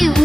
you.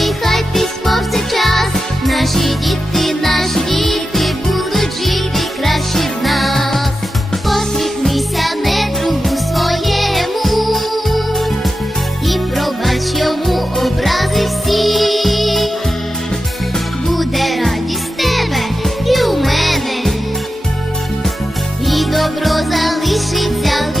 лишиться.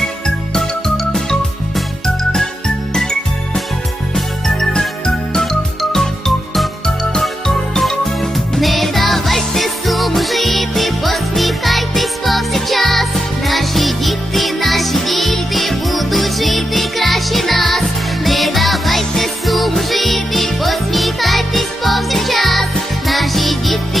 you feel